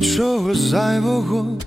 нічого зайвого,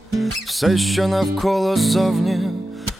все, що навколо зовні,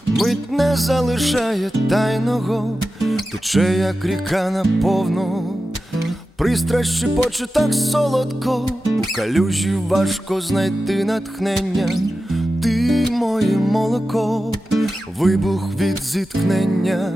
мить не залишає тайного, тече, як ріка наповну, пристрасть шепоче так солодко, у калюжі важко знайти натхнення, ти моє молоко, вибух від зіткнення.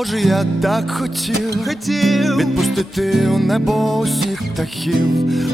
Боже, я так хотів, хотів відпустити у небо усіх птахів.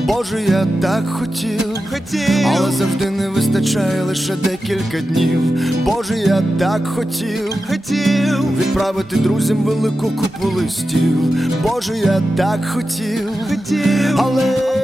Боже, я так хотів, хотів, але завжди не вистачає лише декілька днів. Боже, я так хотів, хотів, відправити друзям велику купу листів. Боже, я так хотів, хотів, але,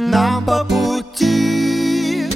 нам по пути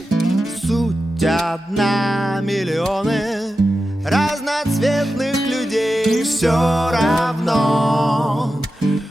Суть одна, миллионы разноцветных людей. Все равно,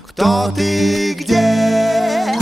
кто ты где.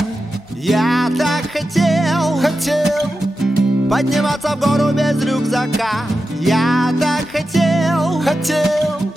Я так хотел, Хотел, Подниматься в гору без рюкзака. Я так хотел хотел,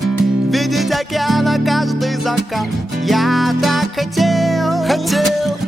Видеть океана каждый закат. Я так хотел хотел,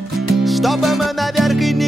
Чтобы мы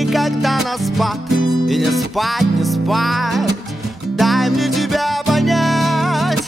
никогда на спад И не спать, не спать Дай мне тебя понять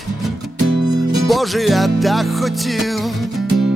Боже, я так хотів.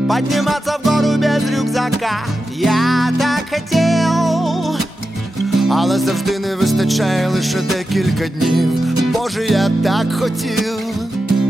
Подниматься в гору без рюкзака Я так хотел Але завжди не вистачає лише декілька днів. Боже, я так хотів,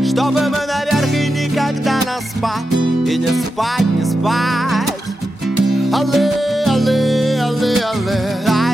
Чтобы мы наверх и никогда на спад И не спать, не спать але, way I live.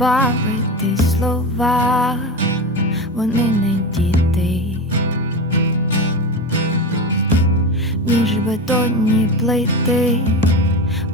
Бавити слова, вони не діти. Між бетонні плити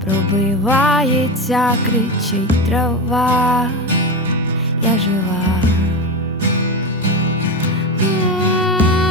пробивається, кричить трава, я жива.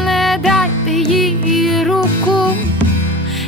Не дайте їй руку,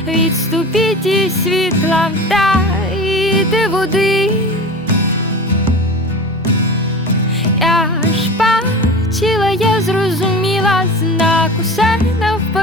відступіть і світла вдайте води.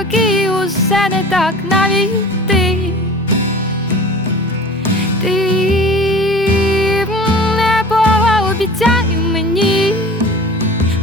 Навпаки, усе не так навіть ти. Ти не пообіцяй мені,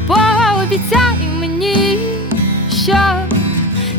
пообіцяй мені, що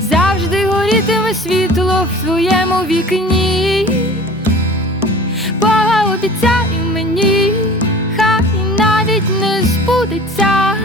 завжди горітиме світло в твоєму вікні. Пообіцяй мені, хай навіть не збудеться,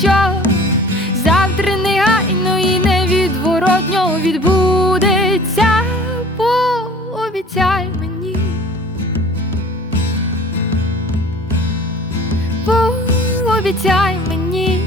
що завтра негайно і невідворотньо відбудеться. Пообіцяй мені. Пообіцяй мені.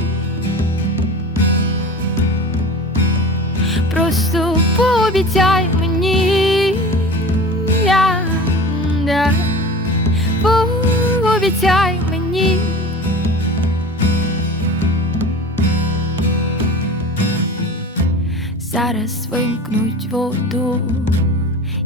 Просто пообіцяй мені, я, я, пообіцяй Зараз вимкнуть воду,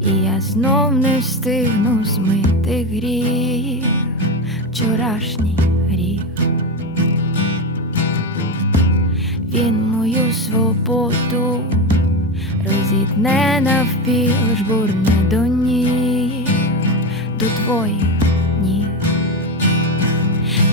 і я знов не встигну змити гріх, вчорашній гріх. Він мою свободу, розітне навпіл жбурне до ніг, до твоїх ніг.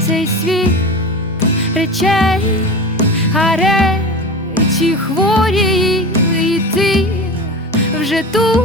Цей світ речей, гаречі хворі, і ти вже тут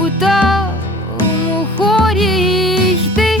у тому хорі. Йти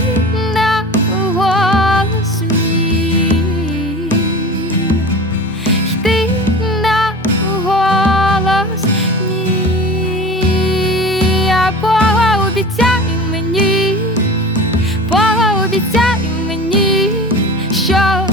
на голос мій, йти на голос мій, а пообіцяй мені, пообіцяй мені, що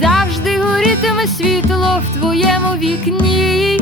завжди горітиме світло в твоєму вікні.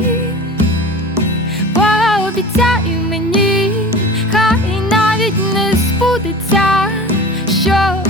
Пообіцяй мені, хай навіть не збудеться, що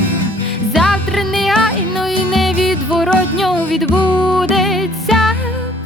завтра негайно і невідворотньо відбудеться.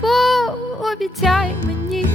Пообіцяй мені.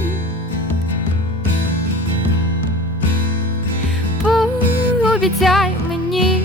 Пообіцяй мені.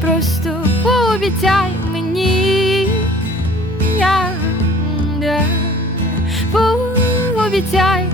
Просто пообіцяй пообіцяй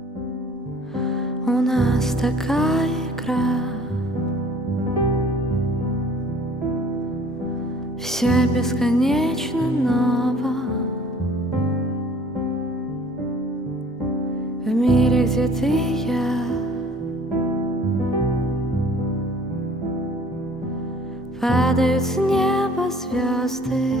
Падают с неба звезды.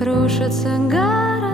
Рушатся горы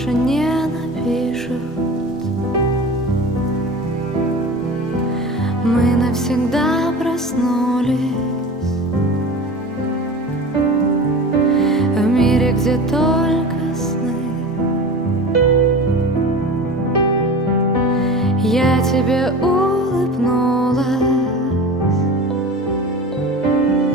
больше нет.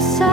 So.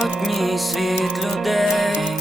Сотній світ людей,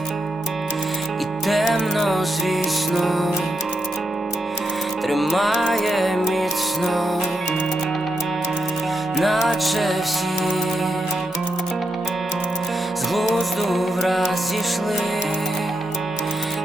і темно, звісно, тримає міцно, наче всі з глузду враз зійшли,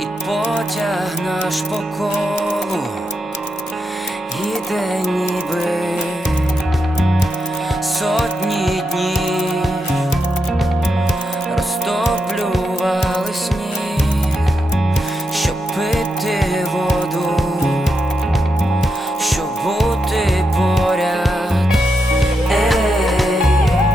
і потяг наш по колу їде ніби сотні днів.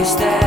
kiss that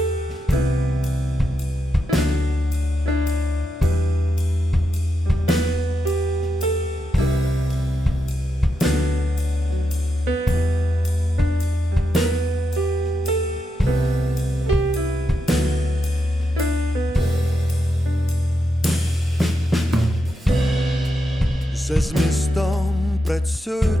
змістом працюючи,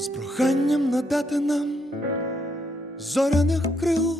з проханням надати нам зоряних крил.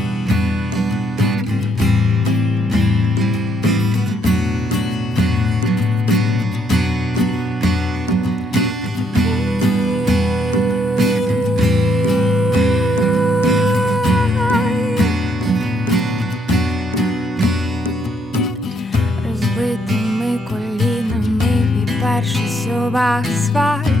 Розбитими колінами відпершись об асфальт,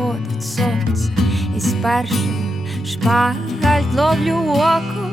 сходить сонце, і з першим шпагальт ловлю око,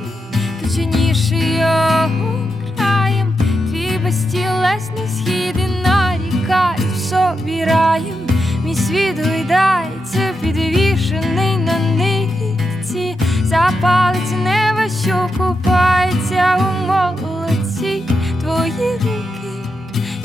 точніше його краєм, твій безтілесний схід і нарікає в собі раєм, мій світ гойдається, підвішений на нитці, запалиться неба, що купається у молоці твої руки,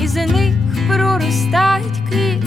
і за них проростають квіти.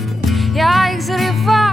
Я їх зриваю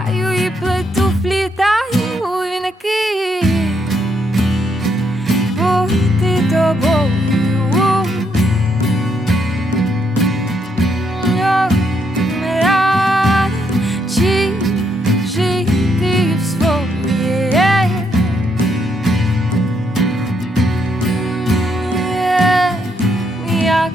плету,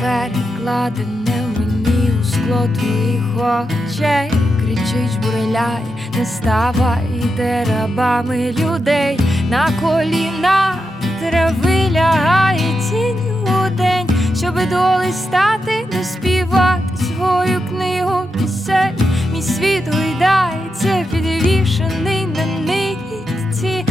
Перекладене мені у скло твоїх очей, кричить, жбурляє, не ставай рабами людей. На коліна трави лягає тінь у день, щоби доли стати, доспівати свою книгу пісень. Мій світ гойдається, підвішений на нитці,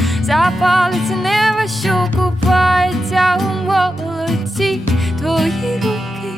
запалиться неба, що купається у молоці твої руки,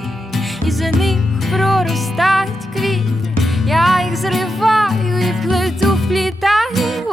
і за них проростають квіти. Я їх зриваю і плету, вплітаю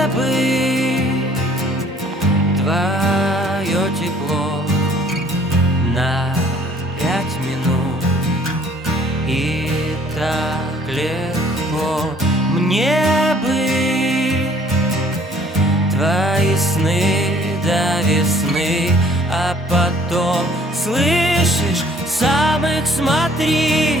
слышишь, сам их смотри.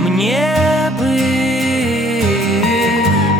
Мне бы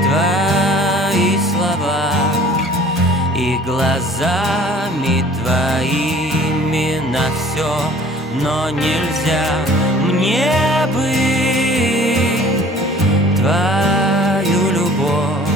твои слова И глазами твоими на все Но нельзя. Мне бы Твою любовь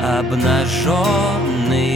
Обнаженные жилы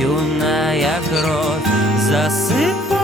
Юная кровь засыпай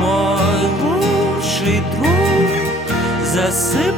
Мой лучший друг засыпай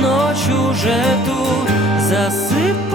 Ночь уже тут засыпай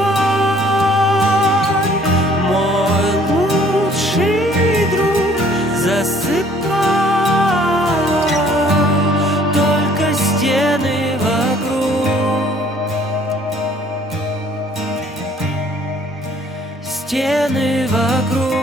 Вокруг.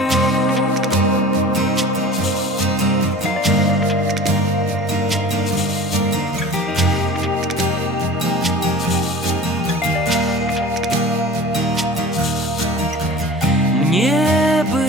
Мне бы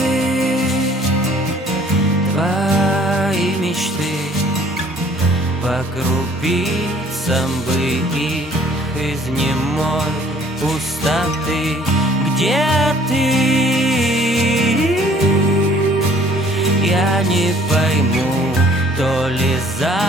твои мечты. Крупицам бы их из немой пустоты. Где ты? Не пойму, то ли за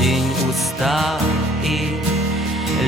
день устал и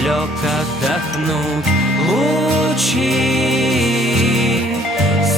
лег отдохнуть лучи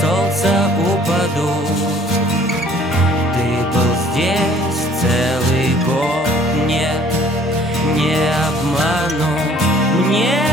солнца упадут. Ты был здесь целый год, нет, не обману мне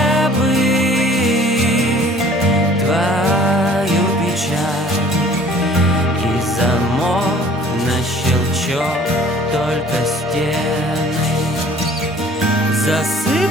щелчок только стены. Засыпай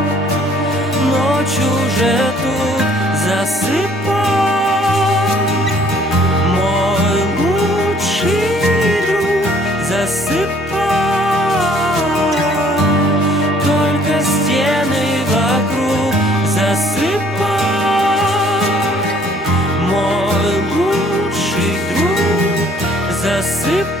засыпай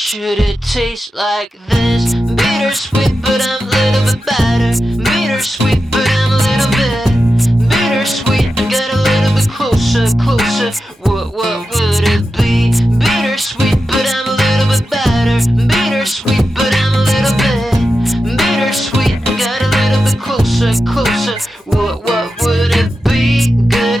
should it taste like this? Bittersweet, but I'm a little bit better. Bittersweet, but I'm a little bit. Bittersweet, I got a little bit closer, closer. What, what would it be? Bittersweet, but I'm a little bit better. Bittersweet, but I'm a little bit. Bittersweet, I got a little bit closer, closer. What, what would it be? Good,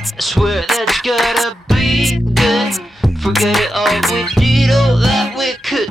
I swear that's gotta be good. Forget it all, we did all that we could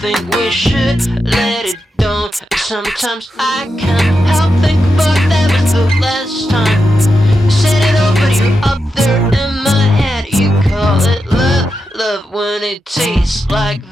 think we should let it go. Sometimes I can't help think about that was the last time. Said it all, but you up there in my head. You call it love, love when it tastes like